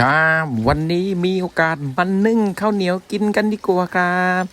ครับวันนี้มีโอกาสมานึ่งข้าวเหนียวกินกันดีกว่าครับ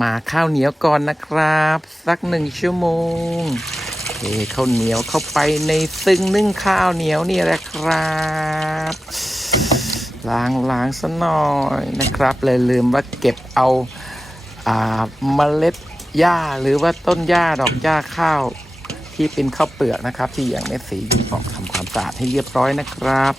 มาข้าวเหนียวก่อนนะครับ สักหนึ่งชั่วโมงเทข้าวเหนียวเข้าไปในซึ่งนึ่งข้าวเหนียวนี่แหละครับล้างล้างซะหน่อยนะครับ เลยลืมว่าเก็บเอาอ่าเมล็ดหญ้าหรือว่าต้นหญ้าดอกหญ้าข้าวที่เป็นข้าวเปลือกนะครับ ที่อยังไม่สีออกทำความสะอาดให้เรียบร้อยนะครับ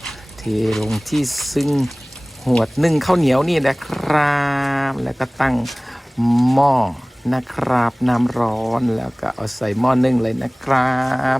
ลงที่ซึ่งหวดนึ่งข้าวเหนียวนี่นะครับ แล้วก็ตั้งหม้อนะครับน้ำร้อนแล้วก็เอาใส่หม้อนึ่งเลยนะครับ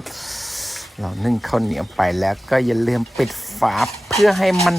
เรานึ่งข้าวเหนียวไปแล้วก็อย่าลืมปิดฝาเพื่อให้มัน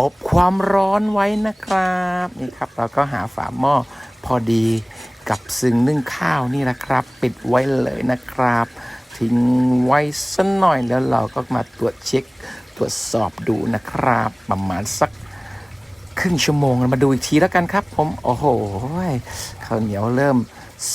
อบความร้อนไว้นะครับนี่ครับ เราก็หาฝาหม้อพอดีกับซึ่งนึ่งข้าวนี่แหละครับ ปิดไว้เลยนะครับ ทิ้งไว้สักหน่อยแล้วเราก็มาตรวจเช็คตรวจสอบดูนะครับ ประมาณสักครึ่งชั่วโมงมาดูอีกทีแล้วกันครับ ผมโอ้โหข้าวเหนียวเริ่ม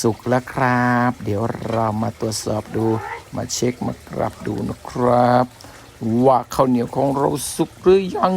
สุกแล้วครับ เดี๋ยวเรามาตรวจสอบดูมาเช็คมากรับดูนะครับ ว่าข้าวเหนียวของเราสุกหรือยัง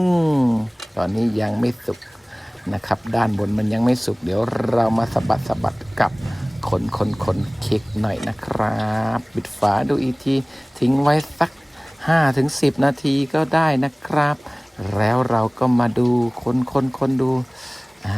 ตอนนี้ยังไม่สุกนะครับ ด้านบนมันยังไม่สุกเดี๋ยวเรามาสะบัดสะบัดกับ คนคนคนเค้กหน่อยนะครับปิดฝาดูอีกทีทิ้งไว้สัก5ถึง10 นาทีก็ได้นะครับ แล้วเราก็มาดูคนคนคนดูอ่า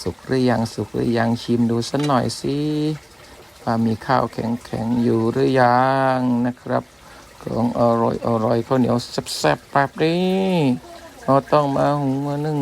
สุกหรือยังสุกหรือยังชิมดูสักหน่อยสิว่ามีข้าวแข็งแข็งอยู่หรือยังนะครับของอร่อยอร่อยข้าวเหนียวแซ่บๆแบบนี้เราต้องมาหุงมานึ่ง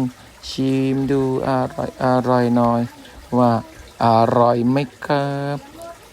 ชิมดูอร่อยอร่อยหน่อยว่า อร่อยไหมครับ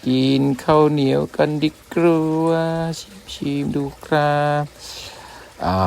กินข้าวเหนียวกันดีกว่าชิมชิมดูครับ อ่า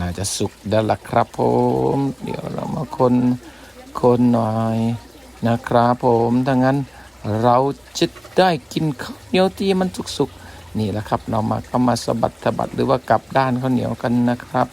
น่าจะสุกแล้ละครับผม เดี๋ยวเรามาคนคนหน่อยนะครับผมถ้างั้นเราจะได้กินข้าวเหนียวที่มันสุกๆนี่แหละครับ เรามาก็มาสะบัดสะบัดหรือว่ากลับด้านข้าวเหนียวกันนะครับ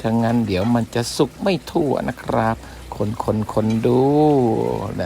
ถ้างั้นเดี๋ยวมันจะสุกไม่ทั่วนะครับ คนคนคนดู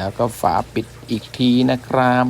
แล้วก็ฝาปิดอีกทีนะครับ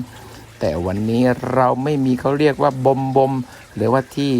แต่วันนี้เราไม่มีเขาเรียกว่าบมบมหรือว่าที่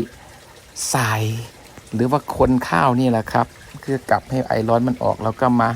ใส่หรือว่าคนข้าวนี่แหละครับ คือกลับให้ไอร้อนมันออกแล้วก็มา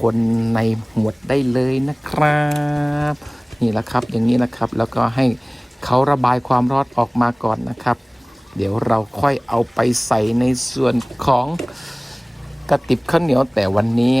คนในหมวดได้เลยนะครับ นี่แหละครับอย่างนี้นะครับ แล้วก็ให้เขาระบายความร้อนออกมาก่อนนะครับ เดี๋ยวเราค่อยเอาไปใส่ในส่วนของ กระติบข้าวเหนียวแต่วันนี้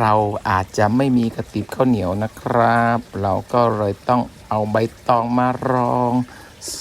เราอาจจะไม่มีกระติบข้าวเหนียวนะครับ เราก็เลยต้องเอาใบตองมารอง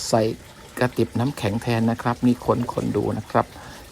ใส่กระติบน้ำแข็งแทนนะครับ นี่คนคนดูนะครับ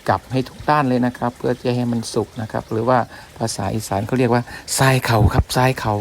กลับให้ทุกด้านเลยนะครับ เพื่อจะให้มันสุกนะครับ หรือว่าภาษาอีสานเขาเรียกว่าทรายเข่าครับทรายเข่า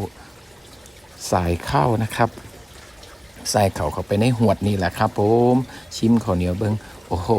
สายเข้านะครับใส่เข่าเข้าไปในหวดนี่แหละครับผม ชิมข้าวเหนียวเบิง โอ้โห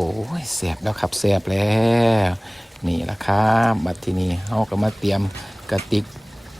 แสบแล้วครับแสบแล้วนี่ละครับบัดทีนี้เราก็มาเตรียมกระติก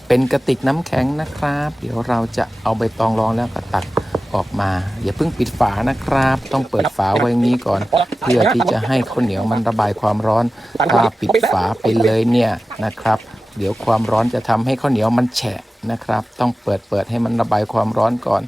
เป็นกระติกน้ำแข็งนะครับ เดี๋ยวเราจะเอาใบตองรองแล้วก็ตักออกมาอย่าเพิ่งปิดฝานะครับ ต้องเปิดฝาไว้อย่างนี้ก่อน เพื่อที่จะให้ข้าวเหนียวมันระบายความร้อนถ้าปิดฝาไปเลยเนี่ยนะครับ เดี๋ยวความร้อนจะทำให้ข้าวเหนียวมันแฉะนะครับ ต้องเปิดเปิดให้มันระบายความร้อนก่อน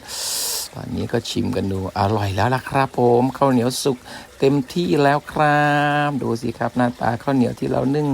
ตอนนี้ก็ชิมกันดูอร่อยแล้วล่ะครับผมข้าวเหนียวสุกเต็มที่แล้วครับ ดูสิครับหน้าตาข้าวเหนียวที่เรานึ่ง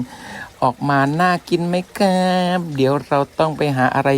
ออกมาน่ากินไหมครับ เดี๋ยวเราต้องไปหาอะไร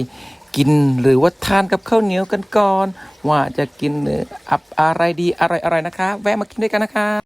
กินหรือว่าทานกับข้าวเหนียวกันก่อน ว่าจะกินออับอะไรดีอร่อยๆนะครับแวะมากินด้วยกันนะครับ